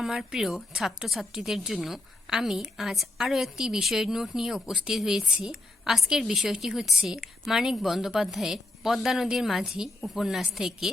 আমার প্রিয় ছাত্রছাত্রীদের জন্য আমি আজ আরও একটি বিষয়ের নোট নিয়ে উপস্থিত হয়েছি। আজকের বিষয়টি হচ্ছে মানিক বন্দ্যোপাধ্যায়ের পদ্মা নদীর মাঝি উপন্যাস থেকে।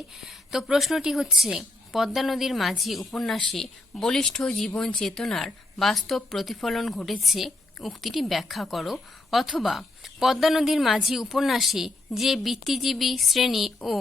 তো প্রশ্নটি হচ্ছে, পদ্মা নদীর মাঝি উপন্যাসে বলিষ্ঠ জীবন চেতনার বাস্তব প্রতিফলন ঘটেছে উক্তিটি ব্যাখ্যা করো। অথবা পদ্মা নদীর মাঝি উপন্যাসে যে বৃত্তিজীবী শ্রেণি ও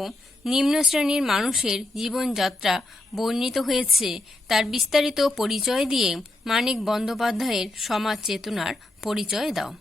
নিম্ন শ্রেণির মানুষের জীবনযাত্রা বর্ণিত হয়েছে, তার বিস্তারিত পরিচয় দিয়ে মানিক বন্দ্যোপাধ্যায়ের সমাজ চেতনার পরিচয় দাও।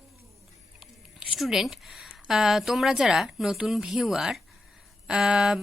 স্টুডেন্ট তোমরা যারা নতুন ভিউয়ার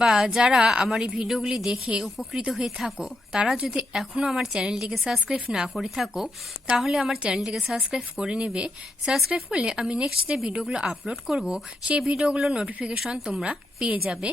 বা যারা আমার এই ভিডিওগুলি দেখে উপকৃত হয়ে থাকো, তারা যদি এখনও আমার চ্যানেলটিকে সাবস্ক্রাইব না করে থাকো, তাহলে আমার চ্যানেলটিকে সাবস্ক্রাইব করে নেবে। সাবস্ক্রাইব করলে আমি নেক্সট যে ভিডিওগুলো আপলোড করব, সেই ভিডিওগুলোর নোটিফিকেশন তোমরা পেয়ে যাবে।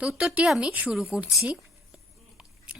তো উত্তরটি আমি শুরু করছি।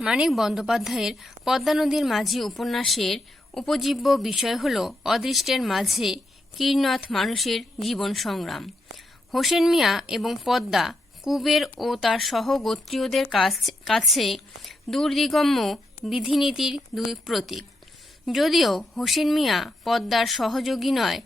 মানিক বন্দ্যোপাধ্যায়ের পদ্মা নদীর মাঝি উপন্যাসের উপজীব্য বিষয় হল অদৃষ্টের মাঝে কীর্ণথ মানুষের জীবন সংগ্রাম। হোসেন মিয়া এবং পদ্মা কুবের ও তার সহগোত্রীয়দের কাছে দূরদিগম্য বিধিনীতির দুই প্রতীক। যদিও হোসেন মিয়া পদ্মার সহযোগী নয়,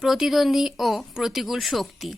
প্রতিদ্বন্দ্বী ও প্রতিকূল শক্তি।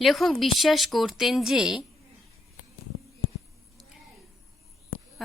লেখক বিশ্বাস করতেন যে,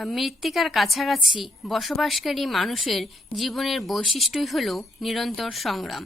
মৃত্তিকার কাছাকাছি বসবাসকারী মানুষের জীবনের বৈশিষ্ট্যই হল নিরন্তর সংগ্রাম।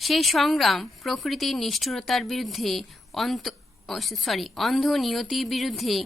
সেই সংগ্রাম প্রকৃতির নিষ্ঠুরতার বিরুদ্ধে অন্ত সরি অন্ধ নিয়তির বিরুদ্ধে,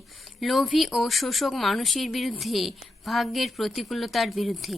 লোভী ও শোষক মানুষের বিরুদ্ধে, ভাগ্যের প্রতিকূলতার বিরুদ্ধে।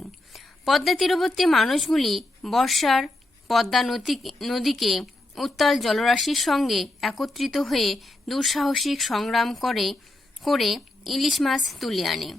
পদ্মা তীরবর্তী মানুষগুলি বর্ষার পদ্মা নদীকে উত্তাল জলরাশির সঙ্গে একত্রিত হয়ে দুঃসাহসিক সংগ্রাম করে করে ইলিশ মাছ তুলে আনে।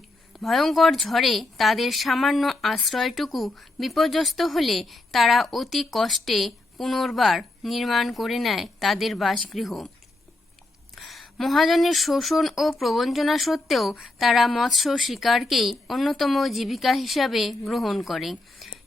ভয়ঙ্কর ঝড়ে তাদের সামান্য আশ্রয়টুকু বিপর্যস্ত হলে তারা অতি কষ্টে পুনর্বার নির্মাণ করে নেয় তাদের বাসগৃহ। মহাজনের শোষণ ও প্রবঞ্চনা সত্ত্বেও তারা মৎস্য শিকারকেই অন্যতম জীবিকা হিসাবে গ্রহণ করে।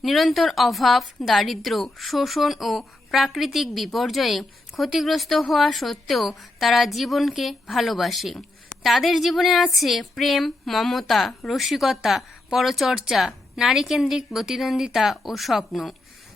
নিরন্তর অভাব, দারিদ্র, শোষণ ও প্রাকৃতিক বিপর্যয়ে ক্ষতিগ্রস্ত হওয়া সত্ত্বেও তারা জীবনকে ভালোবাসে। তাদের জীবনে আছে প্রেম, মমতা, রসিকতা, পরচর্চা, নারীকেন্দ্রিক প্রতিদ্বন্দ্বিতা ও স্বপ্ন।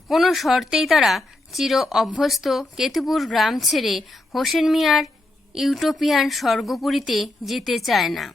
কোনো শর্তেই তারা চির অভ্যস্ত কেতুপুর গ্রাম ছেড়ে হোসেন মিয়ার ইউটোপিয়ান স্বর্গপুরীতে যেতে চায় না।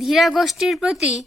ধীরা গোষ্ঠীর প্রতি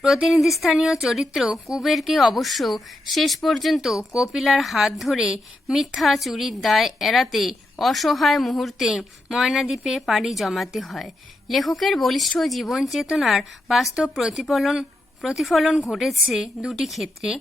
প্রতিনিধিস্থানীয় চরিত্র কুবেরকে অবশ্য শেষ পর্যন্ত কপিলার হাত ধরে মিথ্যা চুরির দায় এড়াতে অসহায় মুহূর্তে ময়নাদ্বীপে পাড়ি জমাতে হয়। লেখকের বলিষ্ঠ জীবন চেতনার বাস্তব প্রতিফলন প্রতিফলন ঘটেছে দুটি ক্ষেত্রে।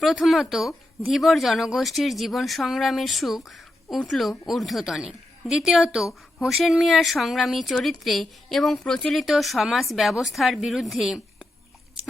প্রথমত, ধীবর জনগোষ্ঠীর জীবন সংগ্রামের সুখ উঠল ঊর্ধ্বতনে। দ্বিতীয়ত, হোসেন মিয়ার সংগ্রামী চরিত্রে এবং প্রচলিত সমাজ ব্যবস্থার বিরুদ্ধে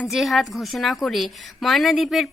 জেহাদ ঘোষণা করে ময়নাদ্বীপের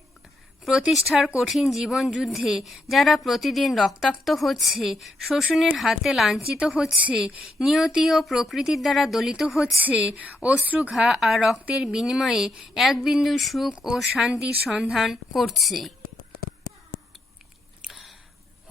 প্রতিষ্ঠার কঠিন জীবন যুদ্ধে যারা প্রতিদিন রক্তাক্ত হচ্ছে, শোষণের হাতে লাঞ্ছিত হচ্ছে, নিয়তি ও প্রকৃতির দ্বারা দলিত হচ্ছে অশ্রুঘা আর রক্তের বিনিময়ে এক বিন্দু সুখ ও শান্তির সন্ধান করছে।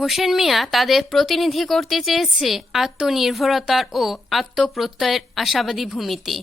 হোসেন মিয়া তাদের প্রতিনিধি করতে চেয়েছে আত্মনির্ভরতার ও আত্মপ্রত্যয়ের আশাবাদী ভূমিতে।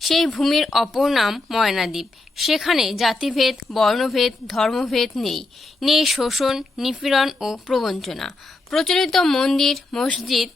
সেই ভূমির অপর নাম ময়নাদ্বীপ সেখানে জাতিভেদ, বর্ণভেদ, ধর্মভেদ নেই। নেই শোষণ, নিপীড়ন ও প্রবঞ্চনা। প্রচলিত মন্দির, মসজিদ,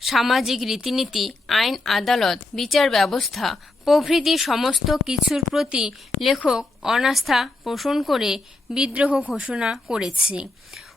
সামাজিক রীতিনীতি, আইন, আদালত, বিচার ব্যবস্থা, প্রভৃতি সমস্ত কিছুর প্রতি লেখক অনাস্থা পোষণ করে বিদ্রোহ ঘোষণা করেছে।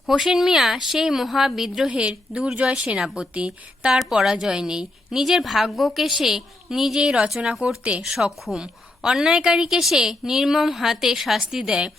হোসেন মিয়া সেই মহা বিদ্রোহের দুর্জয় সেনাপতি, তার পরাজয় নেই। নিজের ভাগ্যকে সে নিজেই রচনা করতে সক্ষম। অন্যায়কারীকে সে নির্মম হাতে শাস্তি দেয়।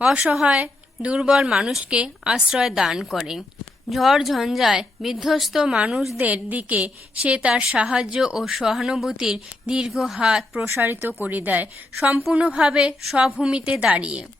অসহায়, দুর্বল মানুষকে আশ্রয় দান করে। ঝড় ঝঞ্ঝায় বিধ্বস্ত মানুষদের দিকে সে তার সাহায্য ও সহানুভূতির দীর্ঘ হাত প্রসারিত করে দেয়। সম্পূর্ণভাবে স্বভূমিতে দাঁড়িয়ে।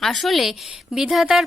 আসলে বিধাতার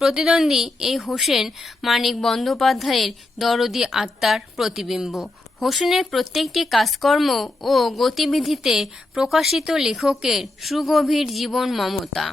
প্রতিদ্বন্দ্বী এই হোসেন মানিক বন্দ্যোপাধ্যায়ের দরদি আত্মার প্রতিবিম্ব। হোসেনের প্রত্যেকটি কাজকর্ম ও গতিবিধিতে প্রকাশিত লেখকের সুগভীর জীবন মমতা।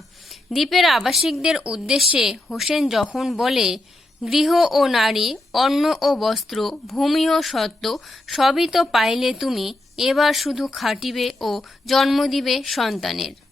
দ্বীপের আবাসিকদের উদ্দেশ্যে হোসেন যখন বলে, গৃহ ও নারী, অন্ন ও বস্ত্র, ভূমি ও সত্ত্ব, সবই তো পাইলে তুমি, এবার শুধু খাটিবে ও জন্ম দিবে সন্তানের।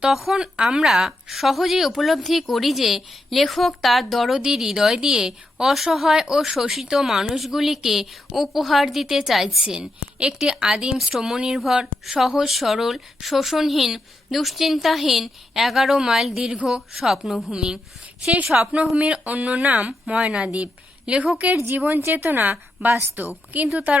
তখন আমরা সহজেই উপলব্ধি করি যে লেখক তার দরদি হৃদয় দিয়ে অসহায় ও শোষিত মানুষগুলিকে উপহার দিতে চাইছেন। একটি আদিম শ্রমনির্ভর, সহজ, সরল, শোষণহীন, দুশ্চিন্তাহীন, এগারো মাইল দীর্ঘ স্বপ্নভূমি। সেই স্বপ্নভূমির অন্য নাম ময়নাদ্বীপ। লেখকের জীবন চেতনা বাস্তব, কিন্তু তার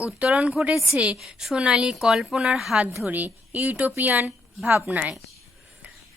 উত্তরণ ঘটেছে সোনালী কল্পনার হাত ধরে, ইউটোপিয়ান ভাবনায়।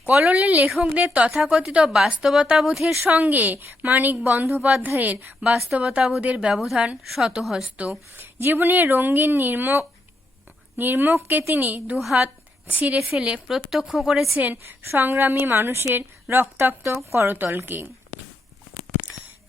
কললের লেখকদের তথাকথিত বাস্তবতাবোধের সঙ্গে মানিক বন্দ্যোপাধ্যায়ের বাস্তবতাবোধের ব্যবধান শতহস্ত। জীবনের রঙিন নির্মক নির্মককে তিনি দুহাত ছিঁড়ে ফেলে প্রত্যক্ষ করেছেন সংগ্রামী মানুষের রক্তাক্ত করতলকে।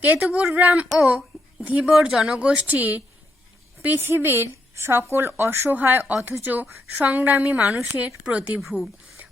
কেতুপুর গ্রাম ও ধীবর জনগোষ্ঠীর পৃথিবীর সকল অসহায় অথচ সংগ্রামী মানুষের প্রতিভূ।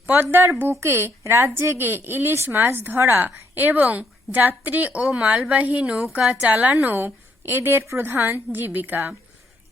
পদ্মার বুকে রাত জেগে ইলিশ মাছ ধরা এবং যাত্রী ও মালবাহী নৌকা চালানো এদের প্রধান জীবিকা।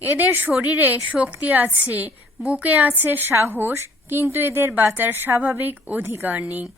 এদের শরীরে শক্তি আছে, বুকে আছে সাহস, কিন্তু এদের বাঁচার স্বাভাবিক অধিকার নেই।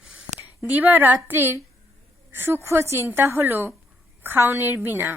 দিবারাত্রির সূক্ষ্ম চিন্তা হল খাওনের বিনা।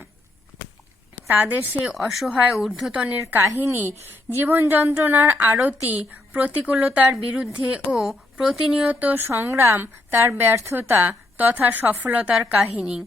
তাদের সেই অসহায় ঊর্ধ্বতনের কাহিনী, জীবন যন্ত্রণার আরতি, প্রতিকূলতার বিরুদ্ধে ও প্রতিনিয়ত সংগ্রাম, তার ব্যর্থতা তথা সফলতার কাহিনী।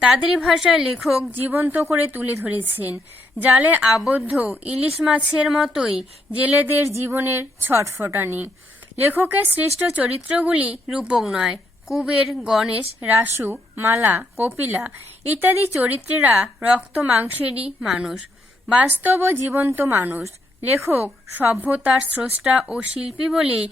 তাদেরই ভাষায় লেখক জীবন্ত করে তুলে ধরেছেন। জালে আবদ্ধ ইলিশ মাছের মতোই জেলেদের জীবনের ছটফটানি। লেখকের সৃষ্ট চরিত্রগুলি রূপক নয়। কুবের, গণেশ, রাসু, মালা, কপিলা ইত্যাদি চরিত্রেরা রক্ত মাংসেরই মানুষ। বাস্তব ও জীবন্ত মানুষ। লেখক, সভ্যতার স্রষ্টা ও শিল্পী বলে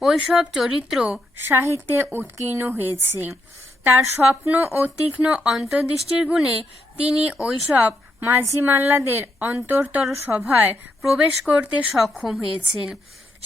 ওইসব চরিত্র সাহিত্যে উৎকীর্ণ হয়েছে। তার স্বপ্ন ও তীক্ষ্ণ অন্তর্দৃষ্টির গুণে তিনি ওইসব মাঝিমাল্লাদের অন্তরতর সভায় প্রবেশ করতে সক্ষম হয়েছেন।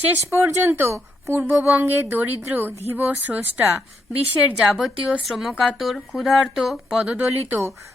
শেষ পর্যন্ত পূর্ববঙ্গে দরিদ্র, ধীব স্রষ্টা, বিশ্বের যাবতীয় শ্রমকাতর, ক্ষুধার্ত, পদদলিত,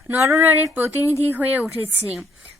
নরনারীর প্রতিনিধি হয়ে উঠেছে।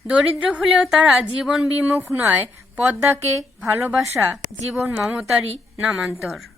দরিদ্র হলেও তারা জীবন বিমুখ নয়, পদ্মাকে ভালোবাসা, জীবন মমতারই নামান্তর।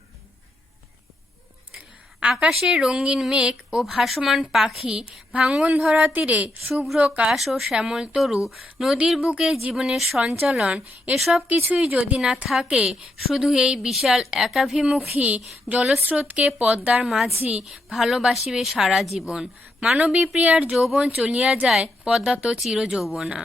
আকাশে রঙিন মেঘ ও ভাসমান পাখি ভাঙ্গন ধরা তীরে শুভ্র কাশ ও শ্যামল তরু, নদীর বুকে জীবনের সঞ্চালন, এসব কিছুই যদি না থাকে, শুধু এই বিশাল একাভিমুখী জলস্রোতকে পদ্মার মাঝি ভালোবাসিবে সারা জীবন। মানবী প্রিয়ার যৌবন চলিয়া যায় পদ্মা তো চিরযৌবনা।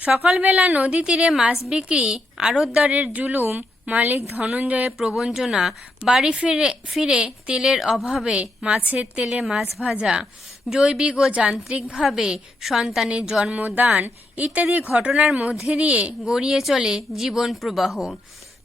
সকালবেলা নদী তীরে মাছ বিক্রি, আড়তদারের জুলুম মালিক ধনঞ্জয়ের প্রবঞ্চনা, বাড়ি ফিরে ফিরে তেলের অভাবে মাছের তেলে মাছ ভাজা, জৈবিক ও যান্ত্রিকভাবে সন্তানের জন্মদান ইত্যাদি ঘটনার মধ্যে দিয়ে গড়িয়ে চলে জীবন প্রবাহ।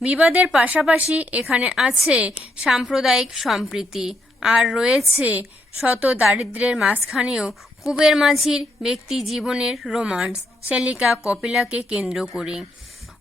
বিবাদের পাশাপাশি এখানে আছে সাম্প্রদায়িক সম্প্রীতি। আর রয়েছে শত দারিদ্রের মাঝখানেও কুবের মাঝির ব্যক্তি জীবনের রোমান্স, শ্যালিকা কপিলাকে কেন্দ্র করে।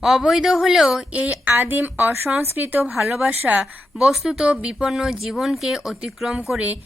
অবৈধ হলেও এই আদিম অসংস্কৃত ভালোবাসা বস্তুত বিপন্ন জীবনকে অতিক্রম করে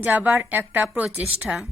যাবার একটা প্রচেষ্টা।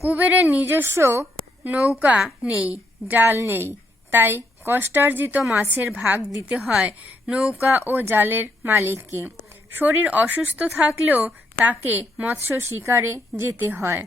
কুবেরের নিজস্ব নৌকা নেই, জাল নেই, তাই কষ্টার্জিত মাছের ভাগ দিতে হয় নৌকা ও জালের মালিককে। শরীর অসুস্থ থাকলেও তাকে মৎস্য শিকারে যেতে হয়।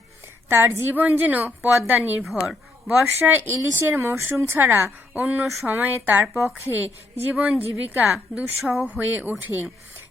তার জীবন যেন পদ্মা নির্ভর। বর্ষায় ইলিশের মরশুম ছাড়া অন্য সময়ে তার পক্ষে জীবন জীবিকা দুঃসহ হয়ে ওঠে।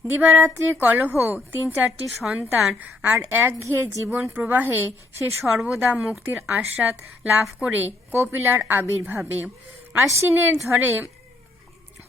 দিবারাত্রি কলহ, তিন চারটি সন্তান আর একঘেয়ে জীবন প্রবাহে সে সর্বদা মুক্তির আশ্বাদ লাভ করে কপিলার আবির্ভাবে। আশ্বিনের ঝড়ে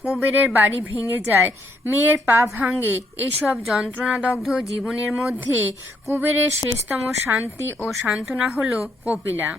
কুবেরের বাড়ি ভেঙে যায়, মেয়ের পা ভাঙে এসব যন্ত্রণাদগ্ধ জীবনের মধ্যে কুবেরের শেষতম শান্তি ও সান্ত্বনা হল কপিলা।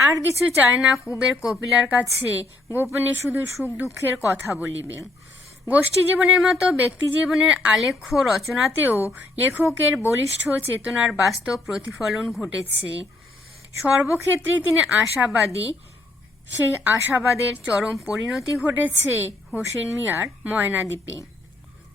আর কিছু চায় না কুবের কপিলার কাছে। গোপনে শুধু সুখ দুঃখের কথা বলিবে। গোষ্ঠী জীবনের মতো ব্যক্তি জীবনের আলেখ্য রচনাতেও লেখকের বলিষ্ঠ চেতনার বাস্তব প্রতিফলন ঘটেছে। সর্বক্ষেত্রেই তিনি আশাবাদী। সেই আশাবাদের চরম পরিণতি ঘটেছে হোসেন মিয়ার ময়নাদ্বীপে।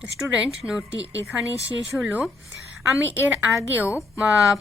স্টুডেন্ট, নোটটি এখানে শেষ হলো। আমি এর আগেও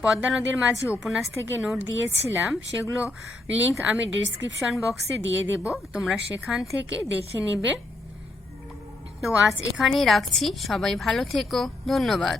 পদ্মা নদীর মাঝে উপন্যাস থেকে নোট দিয়েছিলাম। সেগুলো লিংক আমি ডিসক্রিপশন বক্সে দিয়ে দেব। তোমরা সেখান থেকে দেখে নেবে। তো আজ এখানেই রাখছি। সবাই ভালো থেকো। ধন্যবাদ।